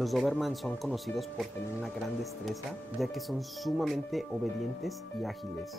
Los Doberman son conocidos por tener una gran destreza, ya que son sumamente obedientes y ágiles.